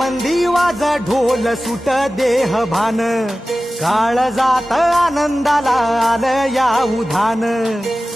मंदी वाजा ढोल सुट देह भान. काळ जात आनंदाला आलं या उधान.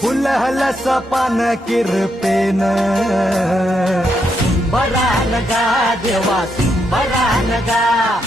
फुलहल पान किरपेन. सुंबरान गा देवा सुंबरान गा.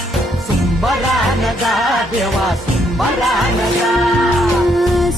सुंबरान गा देवा सुंबरान गा.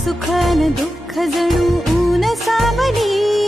सुखन दुःख जणू ऊन सावली.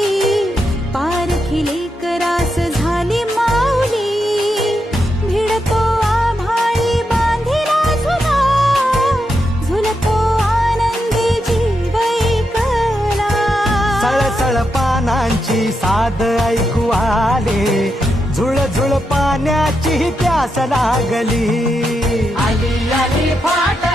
सळसळ पानांची साद ऐकू आले. झुळ झुळ पाण्याची प्यास लागली.